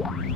Okay,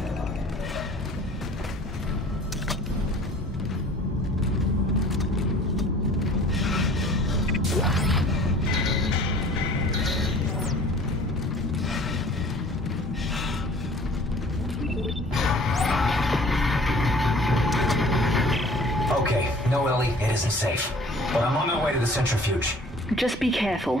isn't safe. But I'm on my way to the centrifuge. Just be careful.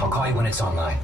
I'll call you when it's online.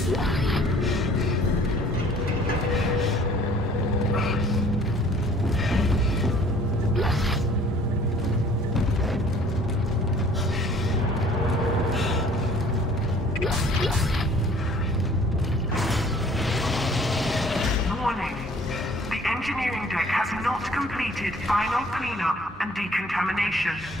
Decontamination.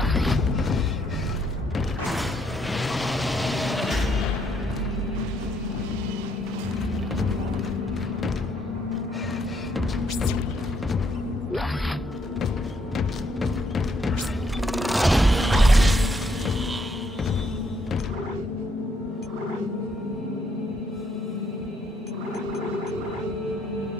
Hola.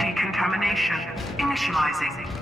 Decontamination initializing.